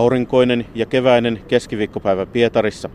Aurinkoinen ja keväinen keskiviikkopäivä Pietarissa.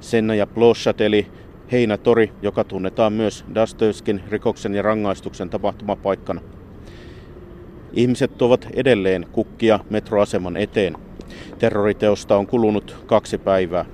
Senna ja Plossat eli Heinätori, joka tunnetaan myös Dostoevskin rikoksen ja rangaistuksen tapahtumapaikkana. Ihmiset tuovat edelleen kukkia metroaseman eteen. Terroriteosta on kulunut kaksi päivää.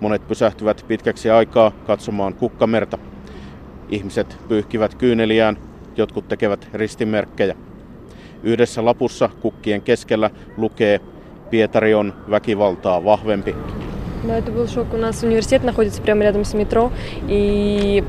Monet pysähtyvät pitkäksi aikaa katsomaan kukkamerta. Ihmiset pyyhkivät kyyneliään, jotkut tekevät ristimerkkejä. Yhdessä lapussa kukkien keskellä lukee Pietari on väkivaltaa vahvempi. No, это был шок. У нас университет находится прямо рядом с метро, и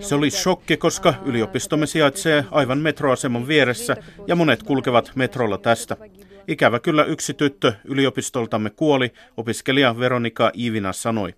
se oli shokki, koska yliopistomme sijaitsee aivan metroaseman vieressä ja monet kulkevat metrolla tästä. Ikävä kyllä yksi tyttö yliopistoltamme kuoli, opiskelija Veronika Iivina sanoi.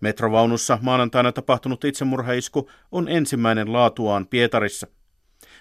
Metrovaunussa maanantaina tapahtunut itsemurhaisku on ensimmäinen laatuaan Pietarissa.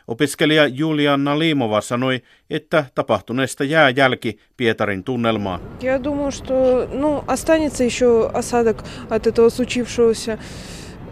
Opiskelija Julia Nalimova sanoi, että tapahtuneesta jää jälki Pietarin tunnelmaan. Я думаю, что, ну, останется еще осадок от этого случившегося.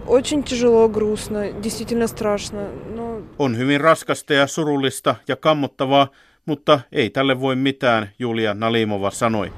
Очень тяжело, грустно, действительно страшно. Но... On hyvin raskasta ja surullista ja kammottavaa, mutta ei tälle voi mitään, Julia Nalimova sanoi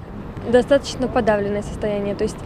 достаточно подавленное состояние. То есть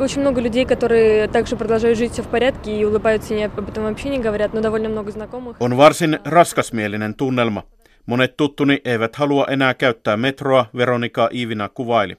очень много людей, которые также продолжают жить все в порядке и улыбаются, и об этом вообще не говорят, но довольно много знакомых. On varsin raskasmielinen tunnelma. Monet tuttuni eivät halua enää käyttää metroa, Veronika Iivina kuvaili.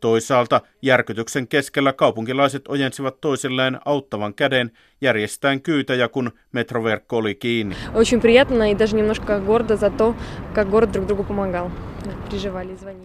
Toisaalta järkytyksen keskellä kaupunkilaiset ojensivat toisilleen auttavan käden järjestäen kyytäjä, kun metroverkko oli kiinni. Очень приятно и даже немножко гордо за то, как город друг другу помогал.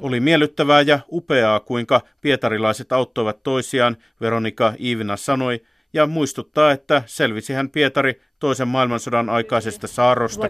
Oli miellyttävää ja upeaa, kuinka pietarilaiset auttoivat toisiaan, Veronika Iivina sanoi, ja muistuttaa, että selvisi hän Pietari toisen maailmansodan aikaisesta saarrosta.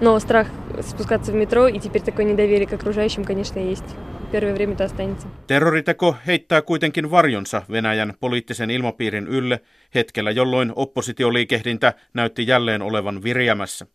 Но страх спускаться в метро и теперь такое недоверие к окружающим, конечно, есть. Terroriteko heittää kuitenkin varjonsa Venäjän poliittisen ilmapiirin ylle hetkellä, jolloin oppositioliikehdintä näytti jälleen olevan virjämässä.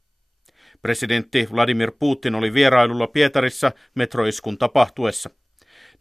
Presidentti Vladimir Putin oli vierailulla Pietarissa metroiskun tapahtuessa.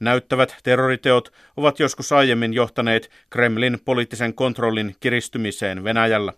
Näyttävät terroriteot ovat joskus aiemmin johtaneet Kremlin poliittisen kontrollin kiristymiseen Venäjällä.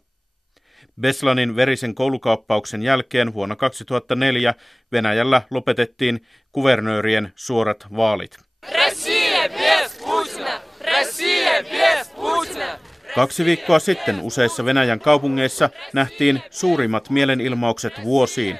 Beslanin verisen koulukaappauksen jälkeen vuonna 2004 Venäjällä lopetettiin kuvernöörien suorat vaalit. Россия без Putina! Россия без Putina! Kaksi viikkoa sitten useissa Venäjän kaupungeissa nähtiin suurimmat mielenilmaukset vuosiin.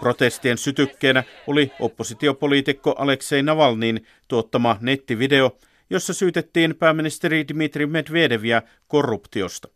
Protestien sytykkeenä oli oppositiopoliitikko Aleksei Navalnin tuottama nettivideo, jossa syytettiin pääministeri Dmitri Medvedeviä korruptiosta.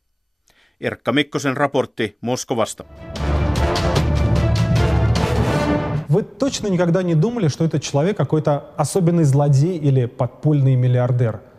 Erkka Mikkosen raportti Moskovasta. Вы точно никогда не думали, что этот человек какой-то особенный злодей или подпольный миллиардер –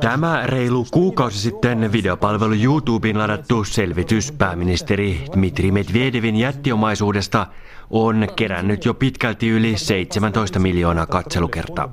Tämä reilu kuukausi sitten videopalvelu YouTubeen ladattu selvitys pääministeri Dmitri Medvedevin jättiomaisuudesta on kerännyt jo pitkälti yli 17 miljoonaa katselukertaa.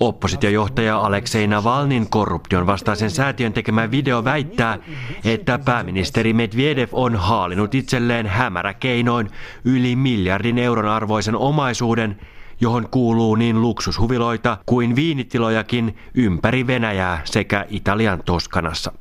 Oppositiojohtaja Aleksei Navalnin korruption vastaisen säätiön tekemä video väittää, että pääministeri Medvedev on haalinut itselleen hämäräkeinoin yli miljardin euron arvoisen omaisuuden – johon kuuluu niin luksushuviloita kuin viinitilojakin ympäri Venäjää sekä Italian Toskanassa.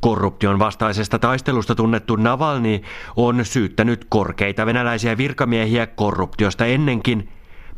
Korruption vastaisesta taistelusta tunnettu Navalny on syyttänyt korkeita venäläisiä virkamiehiä korruptiosta ennenkin,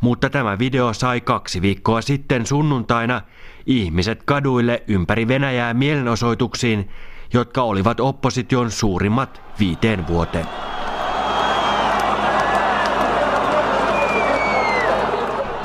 mutta tämä video sai kaksi viikkoa sitten sunnuntaina ihmiset kaduille ympäri Venäjää mielenosoituksiin, jotka olivat opposition suurimmat viiteen vuoteen.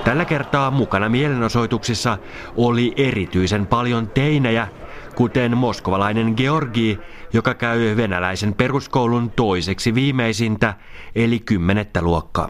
Tällä kertaa mukana mielenosoituksissa oli erityisen paljon teinejä, kuten moskovalainen Georgi, joka käy venäläisen peruskoulun toiseksi viimeisintä, eli kymmenettä luokkaa.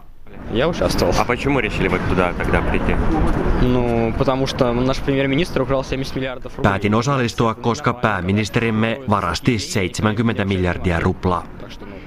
Я участвовал. А почему решили вы туда тогда прийти? Ну, потому что наш премьер-министр украл 70 миллиардов рублей. Päätin osallistua, koska pääministerimme varasti 70 miljardia ruplaa.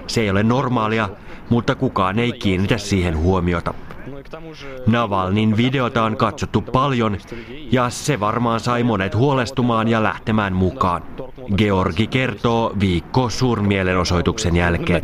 Se ei ole normaalia, mutta kukaan ei kiinnitä siihen huomiota. Navalnin videota on katsottu paljon ja se varmaan sai monet huolestumaan ja lähtemään mukaan. Georgi kertoo viikko suurmielenosoituksen jälkeen.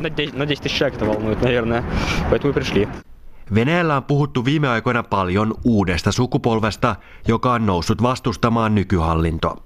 Venäjällä on puhuttu viime aikoina paljon uudesta sukupolvesta, joka on noussut vastustamaan nykyhallintoa.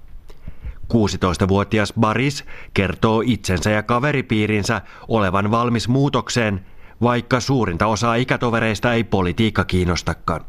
16-vuotias Baris kertoo itsensä ja kaveripiirinsä olevan valmis muutokseen, vaikka suurinta osaa ikätovereista ei politiikka kiinnostakaan.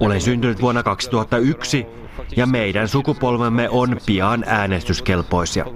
Olen syntynyt vuonna 2001 ja meidän sukupolvemme on pian äänestyskelpoisia.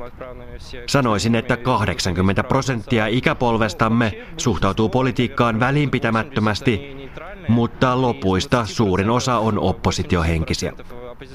Sanoisin, että 80 prosenttia ikäpolvestamme suhtautuu politiikkaan välinpitämättömästi, mutta lopuista suurin osa on oppositiohenkisiä.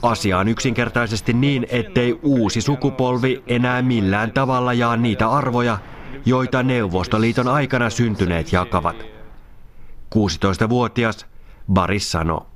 Asia on yksinkertaisesti niin, ettei uusi sukupolvi enää millään tavalla jaa niitä arvoja, joita Neuvostoliiton aikana syntyneet jakavat. 16-vuotias Baris sanoo.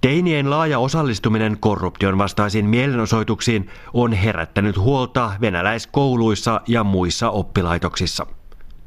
Teinien laaja osallistuminen korruption vastaisiin mielenosoituksiin on herättänyt huolta venäläiskouluissa ja muissa oppilaitoksissa.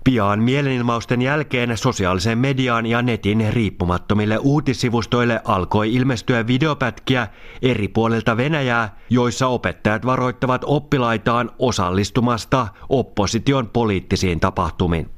Pian mielenilmausten jälkeen sosiaalisen mediaan ja netin riippumattomille uutissivustoille alkoi ilmestyä videopätkiä eri puolilta Venäjää, joissa opettajat varoittavat oppilaitaan osallistumasta opposition poliittisiin tapahtumiin.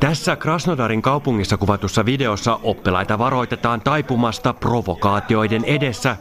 Tässä Krasnodarin kaupungissa kuvatussa videossa oppilaita varoitetaan taipumasta provokaatioiden edessä,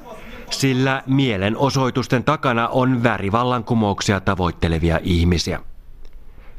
sillä mielenosoitusten takana on värivallankumouksia tavoittelevia ihmisiä.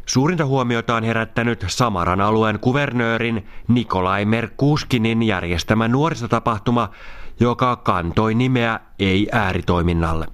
Suurinta huomiota on herättänyt Samaran alueen kuvernöörin Nikolai Merkuskinin järjestämä nuorisotapahtuma, joka kantoi nimeä Ei ääritoiminnalle.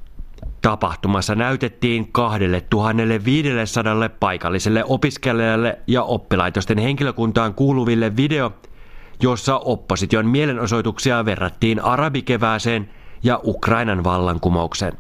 Tapahtumassa näytettiin 2500 paikalliselle opiskelijalle ja oppilaitosten henkilökuntaan kuuluville video, jossa opposition mielenosoituksia verrattiin arabikevääseen ja Ukrainan vallankumoukseen.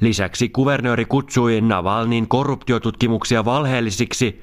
Lisäksi kuvernööri kutsui Navalnin korruptiotutkimuksia valheellisiksi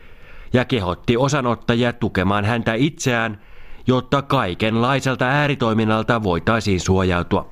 ja kehotti osanottajia tukemaan häntä itseään, jotta kaikenlaiselta ääritoiminnalta voitaisiin suojautua.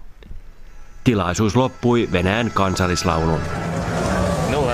Tilaisuus loppui Venäjän kansallislaulun. No,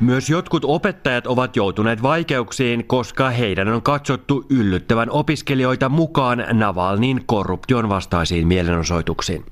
Myös jotkut opettajat ovat joutuneet vaikeuksiin, koska heidän on katsottu yllyttävän opiskelijoita mukaan Navalnin korruption vastaisiin mielenosoituksiin.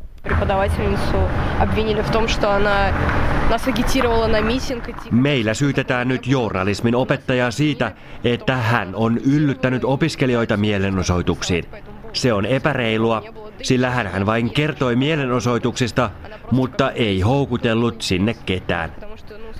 Meillä syytetään nyt journalismin opettajaa siitä, että hän on yllyttänyt opiskelijoita mielenosoituksiin. Se on epäreilua, sillä hän vain kertoi mielenosoituksista, mutta ei houkutellut sinne ketään.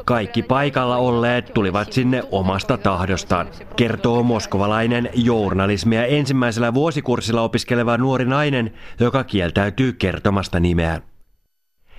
Kaikki paikalla olleet tulivat sinne omasta tahdostaan, kertoo moskovalainen journalismia ensimmäisellä vuosikurssilla opiskeleva nuori nainen, joka kieltäytyy kertomasta nimeään.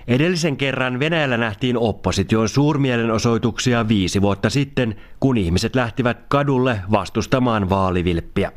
Edellisen kerran Venäjällä nähtiin opposition suurmielenosoituksia viisi vuotta sitten, kun ihmiset lähtivät kadulle vastustamaan vaalivilppiä.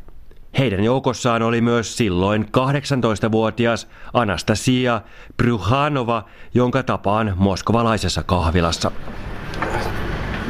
Heidän joukossaan oli myös silloin 18-vuotias Anastasia Bryhanova, jonka tapaan moskovalaisessa kahvilassa.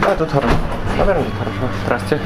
Да, тут хорошо. Наверное, тут хорошо. Здравствуйте.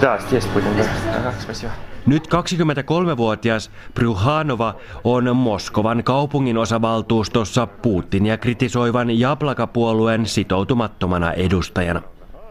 Да, здесь будем, да. Ага, спасибо. Nyt 23-vuotias Bryhanova on Moskovan kaupungin osavaltuustossa Putinia kritisoivan Jablaka-puolueen sitoutumattomana edustajana.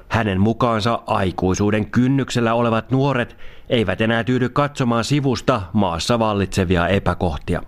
Hänen mukaansa aikuisuuden kynnyksellä olevat nuoret eivät enää tyydy katsomaan sivusta maassa vallitsevia epäkohtia.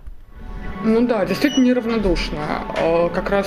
Ну да, действительно неравнодушно. Как раз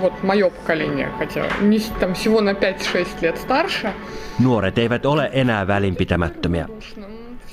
вот мое поколение, хотя не там всего на 5-6 лет старше. Nuoret eivät ole enää välinpitämättömiä.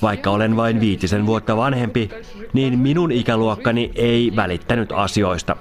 Vaikka olen vain viitisen vuotta vanhempi, niin minun ikäluokkani ei välittänyt asioista.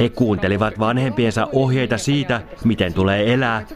He kuuntelivat vanhempiensa ohjeita siitä, miten tulee elää,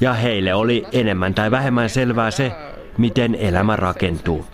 ja heille oli enemmän tai vähemmän selvää se, miten elämä rakentuu.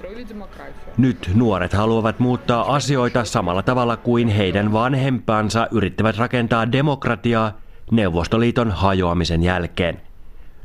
Nyt nuoret haluavat muuttaa asioita samalla tavalla kuin heidän vanhempansa yrittävät rakentaa demokratiaa Neuvostoliiton hajoamisen jälkeen.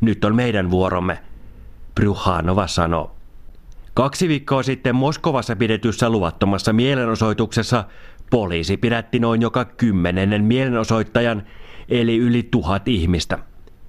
Nyt on meidän vuoromme, Bryhanova sanoo. Kaksi viikkoa sitten Moskovassa pidetyssä luvattomassa mielenosoituksessa poliisi pidätti noin joka kymmenennen mielenosoittajan, eli yli tuhat ihmistä.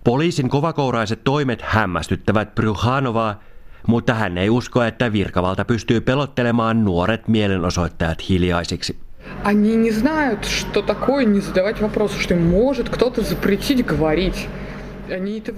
Poliisin kovakouraiset toimet hämmästyttävät Bryhanovaa, mutta hän ei usko, että virkavalta pystyy pelottelemaan nuoret mielenosoittajat hiljaisiksi. Они не знают, что такое не задавать вопросы, что им может кто-то запретить говорить.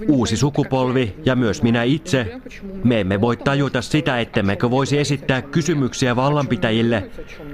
Uusi sukupolvi ja myös minä itse, me emme voi tajuta sitä, ettemmekö voisi esittää kysymyksiä vallanpitäjille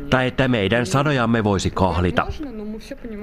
tai että meidän sanojamme voisi kahlita.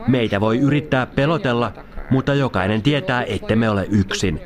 Meitä voi yrittää pelotella, mutta jokainen tietää, että me ole yksin.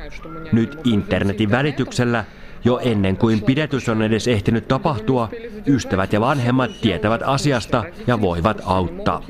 Nyt internetin välityksellä jo ennen kuin pidetys on edes ehtinyt tapahtua, ystävät ja vanhemmat tietävät asiasta ja voivat auttaa.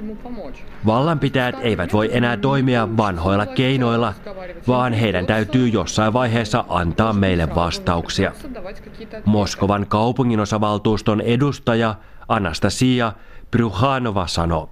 Vallanpitäjät eivät voi enää toimia vanhoilla keinoilla, vaan heidän täytyy jossain vaiheessa antaa meille vastauksia. Moskovan kaupunginosavaltuuston edustaja Anastasia Pryhanova sanoo.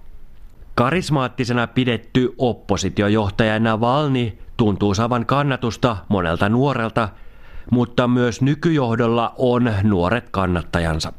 Karismaattisena pidetty oppositiojohtaja Navalny tuntuu saavan kannatusta monelta nuorelta, mutta myös nykyjohdolla on nuoret kannattajansa.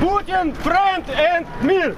Putin, friend and mir!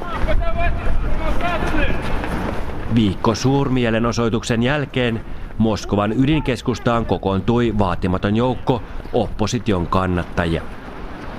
Viikko suurmielenosoituksen jälkeen Moskovan ydinkeskustaan kokoontui vaatimaton joukko opposition kannattajia.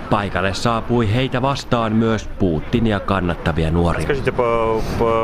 Paikalle saapui heitä vastaan myös Putinia kannattavia nuoria. Скажите,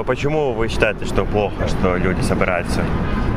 почему вы считаете, что плохо, что люди собираются?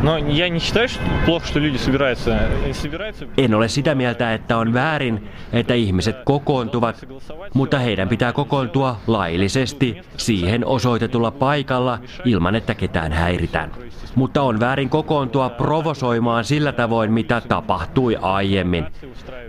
No, я не считаю, что плохо, что люди собираются. собираются... En ole sitä mieltä, että on väärin, että ihmiset kokoontuvat, mutta heidän pitää kokoontua laillisesti siihen osoitetulla paikalla ilman, että ketään häiritään. Mutta on väärin kokoontua provosoimaan sillä tavoin, mitä tapahtui aiemmin.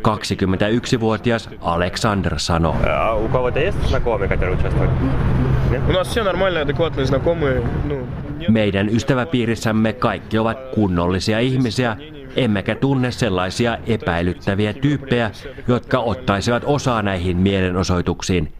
21-vuotias Alexander sanoo. Meidän ystäväpiirissämme kaikki ovat kunnollisia ihmisiä, emmekä tunne sellaisia epäilyttäviä tyyppejä, jotka ottaisivat osaa näihin mielenosoituksiin.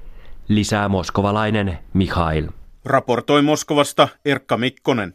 Lisää moskovalainen Mihail. Raportoi Moskovasta Erkka Mikkonen.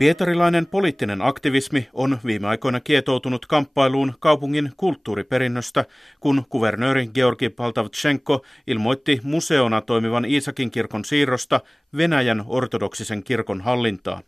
Pietarilainen poliittinen aktivismi on viime aikoina kietoutunut kamppailuun kaupungin kulttuuriperinnöstä, kun kuvernööri Georgi Paltavchenko ilmoitti museona toimivan Iisakin kirkon siirrosta Venäjän ortodoksisen kirkon hallintaan.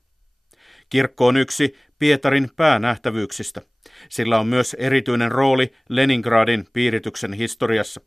Kirkko on yksi Pietarin päänähtävyyksistä. Sillä on myös erityinen rooli Leningradin piirityksen historiassa.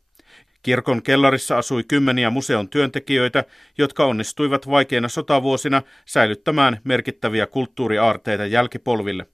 Kirkon kellarissa asui kymmeniä museon työntekijöitä, jotka onnistuivat vaikeina sotavuosina säilyttämään merkittäviä kulttuuriaarteita jälkipolville.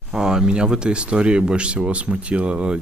Меня в этой истории больше всего смутило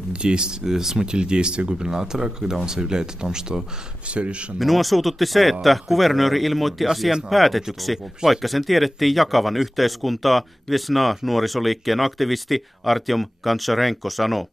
смутили действия губернатора, когда он заявляет о том, что все решено. Minua suututti se, että kuvernööri ilmoitti asian päätetyksi, vaikka sen tiedettiin jakavan yhteiskuntaa, Vesna nuorisoliikkeen aktivisti Artyom Kancharenko sanoo.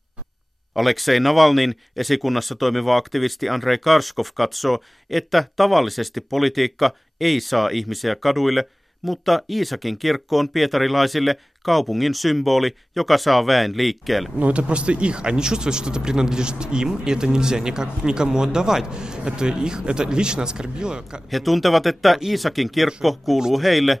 Aleksei Navalnin esikunnassa toimiva aktivisti Andrei Karskov katsoo, että tavallisesti politiikka ei saa ihmisiä kaduille, mutta Iisakin kirkko on pietarilaisille kaupungin symboli, joka saa väen liikkeelle. No, это просто их. Они чувствуют, что это принадлежит им, и это нельзя никак, никому отдавать. Это их, это лично оскорбило. He tuntevat, että Iisakin kirkko kuuluu heille,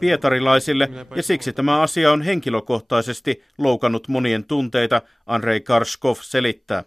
pietarilaisille, ja siksi tämä asia on henkilökohtaisesti loukannut monien tunteita, Andrei Karskov selittää.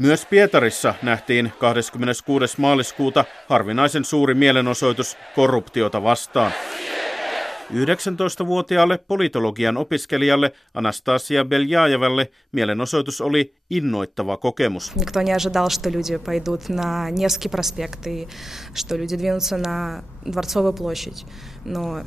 Myös Pietarissa nähtiin 26. maaliskuuta harvinaisen suuri mielenosoitus korruptiota vastaan. 19-vuotiaalle politologian opiskelijalle Anastasia Beljajevalle mielenosoitus oli innoittava kokemus. Никто не ожидал, что люди пойдут на Невский проспект и что люди двинутся на Дворцовую площадь. Но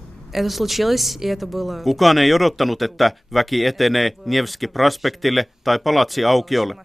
Kukaan ei odottanut, että väki etenee Nevski Prospektille tai palatsi aukiolle,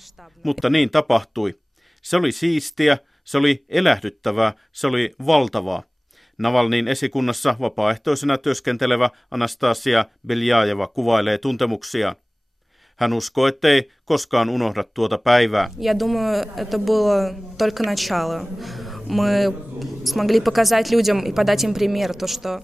mutta niin tapahtui. Se oli siistiä, se oli elähdyttävää, se oli valtavaa. Navalnin esikunnassa vapaaehtoisena työskentelevä Anastasia Beljajeva kuvailee tuntemuksiaan. Hän uskoo, ettei koskaan unohda tuota päivää. Я думаю, это было только начало. Мы смогли показать людям и подать им пример, то, что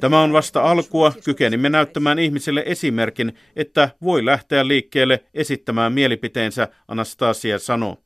Tämä on vasta alkua. Kykenimme näyttämään ihmisille esimerkin, että voi lähteä liikkeelle esittämään mielipiteensä, Anastasia sanoo.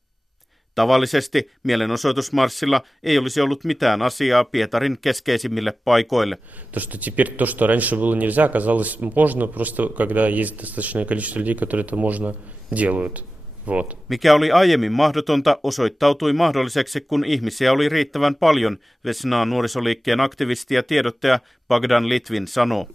Tavallisesti mielenosoitusmarssilla ei olisi ollut mitään asiaa Pietarin keskeisimmille paikoille. То, что теперь то, что раньше было нельзя, оказалось можно, просто когда есть достаточное количество людей, которые это можно делают. Вот. Mikä oli aiemmin mahdotonta, osoittautui mahdolliseksi, kun ihmisiä oli riittävän paljon, Vesnaan nuorisoliikkeen aktivisti ja tiedottaja Bagdan Litvin sanoo.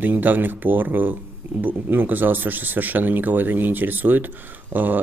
До недавних пор ну, казалось, что совершенно никого это не интересует.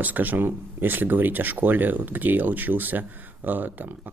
Скажем, если говорить о школе, вот, где я учился,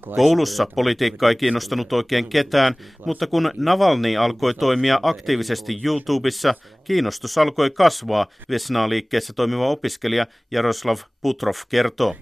Koulussa politiikka ei kiinnostanut oikein ketään, mutta kun Navalny alkoi toimia aktiivisesti YouTubessa, kiinnostus alkoi kasvaa, Vesna-liikkeessä toimiva opiskelija Jaroslav Putrov kertoo.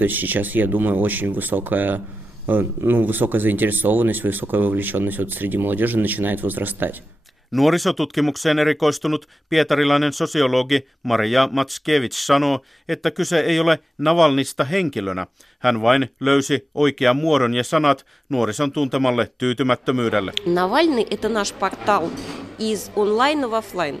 ну, высокая заинтересованность, высокая вовлеченность вот среди молодежи начинает возрастать. Nuorisotutkimukseen erikoistunut pietarilainen sosiologi Maria Matskevich sanoo, että kyse ei ole Navalnista henkilönä. Hän vain löysi oikean muodon ja sanat nuorison tuntemalle tyytymättömyydelle. Navalny – это наш портал из онлайн в офлайн.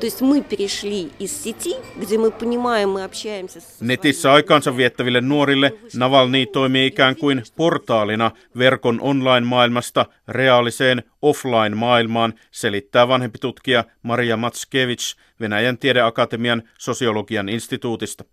То есть мы перешли из сети, где мы понимаем, мы общаемся с... Netissä aikansa viettäville nuorille Navalny toimii ikään kuin portaalina verkon online-maailmasta reaaliseen offline-maailmaan, selittää vanhempi tutkija Maria Matskevich Venäjän tiedeakatemian sosiologian instituutista.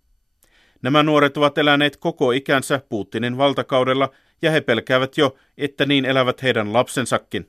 Nämä nuoret ovat eläneet koko ikänsä Putinin valtakaudella ja he pelkäävät jo, että niin elävät heidän lapsensakin.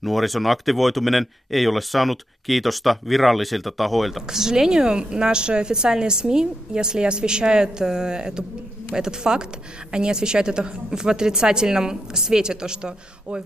Nuorison aktivoituminen ei ole saanut kiitosta virallisilta tahoilta. К сожалению, наши официальные СМИ, если освещают э, эту, этот факт, они освещают это в отрицательном свете, то, что...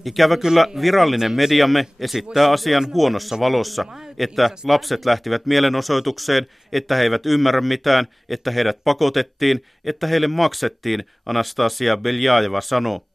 Ikävä kyllä virallinen mediamme esittää asian huonossa valossa, että lapset lähtivät mielenosoitukseen, että he eivät ymmärrä mitään, että heidät pakotettiin, että heille maksettiin, Anastasia Beljajeva sanoo.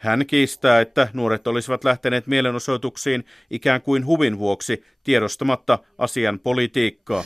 Hän kiistää, että nuoret olisivat lähteneet mielenosoituksiin ikään kuin huvin vuoksi tiedostamatta asian politiikkaa.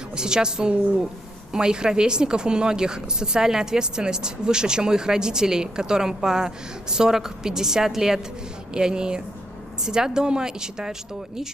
моих ровесников, у многих социальная ответственность выше, чем у их родителей, которым по 40-50 лет, и они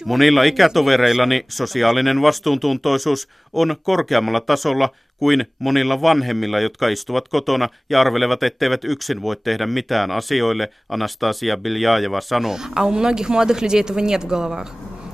Monilla ikätovereillani sosiaalinen vastuuntuntoisuus on korkeammalla tasolla kuin monilla vanhemmilla, jotka istuvat kotona ja arvelevat, etteivät yksin voi tehdä mitään asioille, Anastasia Biljajeva sanoo. А у многих молодых людей этого нет в головах.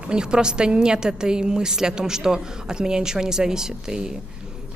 У них просто нет этой мысли о том, что от меня ничего не зависит. И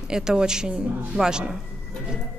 это очень важно.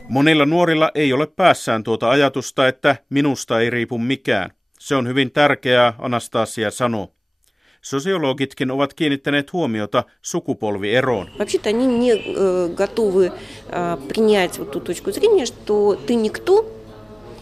Monilla nuorilla ei ole päässään tuota ajatusta, että minusta ei riipu mikään. Se on hyvin tärkeää, Anastasia sanoo. Sosiologitkin ovat kiinnittäneet huomiota sukupolvieroon. Вообще-то они не э, готовы э, принять вот ту точку зрения, что ты никто,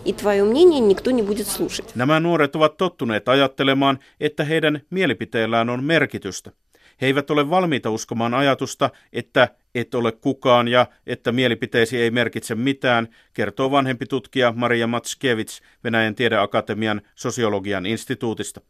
и твое мнение никто не будет слушать. Nämä nuoret ovat tottuneet ajattelemaan, että heidän mielipiteellään on merkitystä. He eivät ole valmiita uskomaan ajatusta, että et ole kukaan ja että mielipiteesi ei merkitse mitään, kertoo vanhempi tutkija Maria Matskevits Venäjän tiedeakatemian sosiologian instituutista.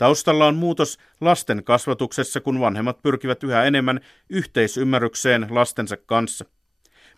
Taustalla on muutos lasten kasvatuksessa, kun vanhemmat pyrkivät yhä enemmän yhteisymmärrykseen lastensa kanssa.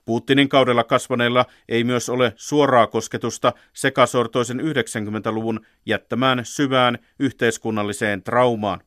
Putinin kaudella kasvaneilla ei myös ole suoraa kosketusta sekasortoisen 90-luvun jättämään syvään yhteiskunnalliseen traumaan.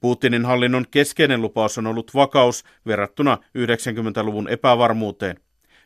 Putinin hallinnon keskeinen lupaus on ollut vakaus verrattuna 90-luvun epävarmuuteen.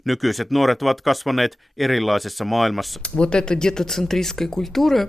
Nykyiset nuoret ovat kasvaneet erilaisessa maailmassa. Вот эта детоцентристская культура,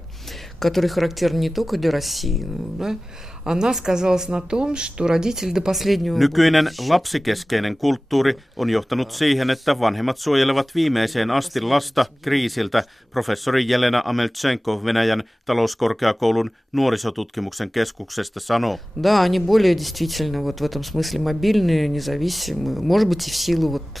которая характерна не только для России, да, она сказалась на том, что родители до последнего... Nykyinen lapsikeskeinen kulttuuri on johtanut siihen, että vanhemmat suojelevat viimeiseen asti lasta kriisiltä, professori Jelena Ameltsenko Venäjän talouskorkeakoulun nuorisotutkimuksen keskuksesta sanoo. Да, они более действительно вот в этом смысле мобильные, независимые, может быть и в силу вот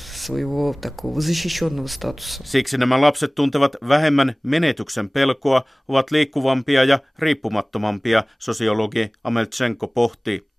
своего такого защищенного статуса. Siksi nämä lapset tuntevat vähemmän menetyksen pelkoa, ovat liikkuvampia ja riippumattomampia, sosiologi Ameltsenko pohtii.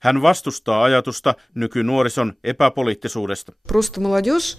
Hän vastustaa ajatusta nykynuorison epäpoliittisuudesta. Просто молодежь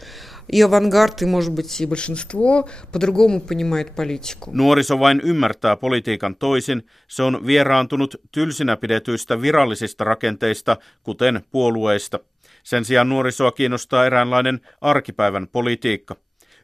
и авангард, и, может быть, и большинство по-другому понимает политику. Nuoriso vain ymmärtää politiikan toisin. Se on vieraantunut tylsinä pidetyistä virallisista rakenteista, kuten puolueista. Sen sijaan nuorisoa kiinnostaa eräänlainen arkipäivän politiikka.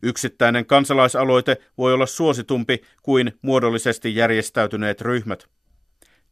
Yksittäinen kansalaisaloite voi olla suositumpi kuin muodollisesti järjestäytyneet ryhmät.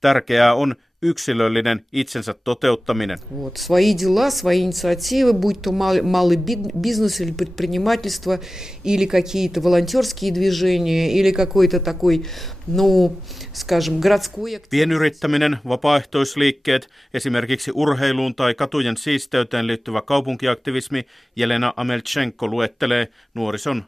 Tärkeää on yksilöllinen itsensä toteuttaminen. Вот, свои дела, свои инициативы, будь то мал, малый бизнес или предпринимательство, или какие-то волонтерские движения, или какой-то такой, ну, скажем, городской... Pienyrittäminen, vapaaehtoisliikkeet, esimerkiksi urheiluun tai katujen siisteyteen liittyvä kaupunkiaktivismi, Jelena Amelchenko luettelee nuorison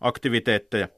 aktiviteetteja.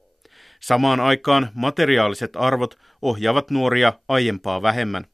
Samaan aikaan materiaaliset arvot ohjaavat nuoria aiempaa vähemmän.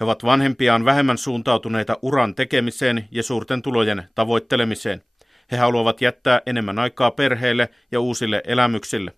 He ovat vanhempiaan vähemmän suuntautuneita uran tekemiseen ja suurten tulojen tavoittelemiseen. He haluavat jättää enemmän aikaa perheille ja uusille elämyksille.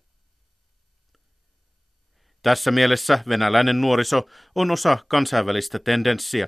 Tässä mielessä venäläinen nuoriso on osa kansainvälistä tendenssiä.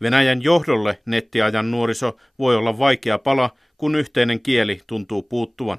Venäjän johdolle nettiajan nuoriso voi olla vaikea pala, kun yhteinen kieli tuntuu puuttuvan.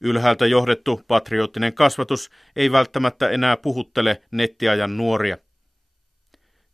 Ylhäältä johdettu patriottinen kasvatus ei välttämättä enää puhuttele nettiajan nuoria.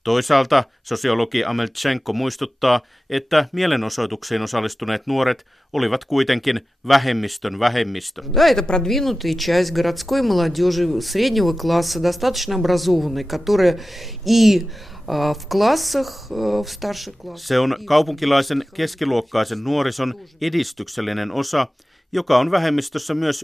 Toisaalta sosiologi Ameltsenko muistuttaa, että mielenosoituksiin osallistuneet nuoret olivat kuitenkin vähemmistön vähemmistö. Да, это продвинутая часть городской молодежи среднего класса, достаточно образованной, которая и в классах, в старших классах. Se on kaupunkilaisen keskiluokkaisen nuorison edistyksellinen osa, joka on vähemmistössä myös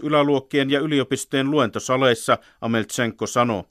yläluokkien ja yliopistojen luentosaleissa, Ameltsenko sanoo.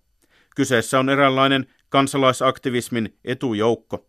Kyseessä on eräänlainen kansalaisaktivismin etujoukko.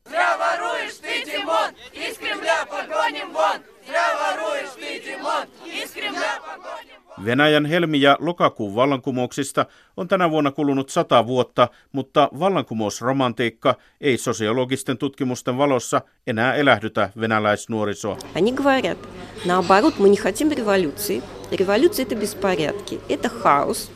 Venäjän helmi- ja lokakuun vallankumouksista on tänä vuonna kulunut sata vuotta, mutta vallankumousromantiikka ei sosiologisten tutkimusten valossa enää elähdytä venäläisnuorisoa. Они говорят, наоборот, мы не хотим революции. Революция – это беспорядки, это хаос,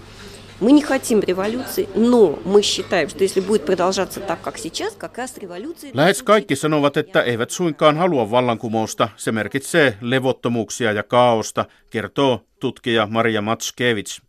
Мы не хотим революции, но мы считаем, что если будет продолжаться так, как сейчас, как раз революция... Lähes kaikki sanovat, että eivät suinkaan halua vallankumousta. Se merkitsee levottomuuksia ja kaaosta, kertoo tutkija Maria Matskevich.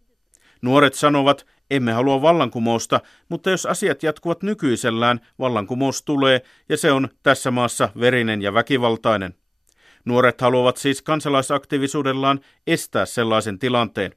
Nuoret sanovat, emme halua vallankumousta, mutta jos asiat jatkuvat nykyisellään, vallankumous tulee ja se on tässä maassa verinen ja väkivaltainen. Nuoret haluavat siis kansalaisaktiivisuudellaan estää sellaisen tilanteen.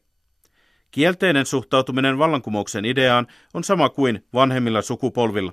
Kielteinen suhtautuminen vallankumouksen ideaan on sama kuin vanhemmilla sukupolvilla.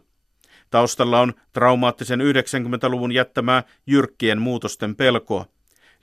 Taustalla on traumaattisen 90-luvun jättämää jyrkkien muutosten pelkoa.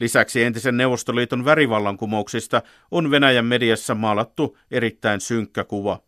Lisäksi entisen Neuvostoliiton värivallankumouksista on Venäjän mediassa maalattu erittäin synkkä kuva.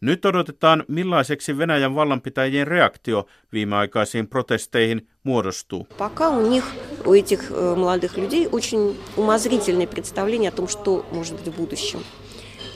Nyt odotetaan, millaiseksi Venäjän vallanpitäjien reaktio viimeaikaisiin protesteihin muodostuu. Пока у них, у этих э, молодых людей очень умозрительное представление о том, что может быть в будущем.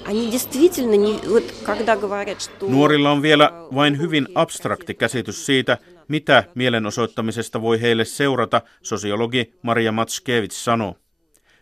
Они действительно не, вот когда говорят, что... Nuorilla on vielä vain hyvin abstrakti käsitys siitä, mitä mielenosoittamisesta voi heille seurata, sosiologi Maria Matskevits sanoo.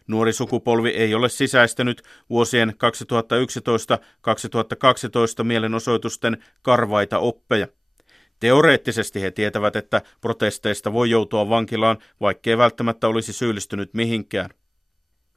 Nuori sukupolvi ei ole sisäistänyt vuosien 2011-2012 mielenosoitusten karvaita oppeja. Teoreettisesti he tietävät, että protesteista voi joutua vankilaan, vaikkei välttämättä olisi syyllistynyt mihinkään.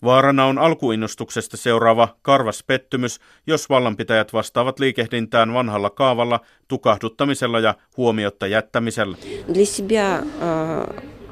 Vaarana on alkuinnostuksesta seuraava karvas pettymys, jos vallanpitäjät vastaavat liikehdintään vanhalla kaavalla, tukahduttamisella ja huomiotta jättämisellä. Для себя,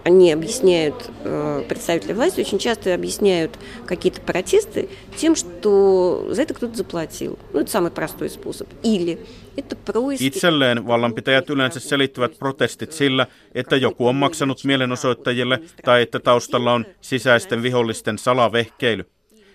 они объясняют, э, представители власти очень часто объясняют какие-то протесты тем, что за это кто-то заплатил. Ну, это самый простой способ. Или это происки... Itselleen vallanpitäjät yleensä selittävät protestit sillä, että joku on maksanut mielenosoittajille tai että taustalla on sisäisten vihollisten salavehkeily.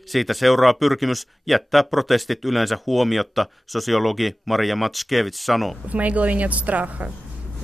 Siitä seuraa pyrkimys jättää protestit yleensä huomiotta, sosiologi Maria Matskevits sanoo. В моей голове нет страха.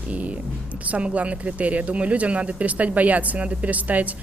И это самый главный критерий. Я думаю, людям надо перестать бояться, надо перестать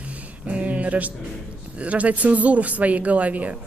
рождать цензуру в своей голове.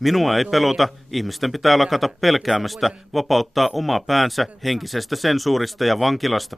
Minua ei pelota, ihmisten pitää lakata pelkäämästä, vapauttaa oma päänsä henkisestä sensuurista ja vankilasta.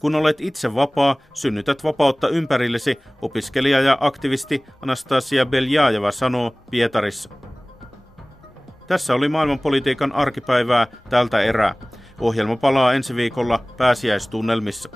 Kun olet itse vapaa, synnytät vapautta ympärillesi, opiskelija ja aktivisti Anastasia Beljajeva sanoo Pietarissa. Tässä oli maailmanpolitiikan arkipäivää tältä erää. Ohjelma palaa ensi viikolla pääsiäistunnelmissa.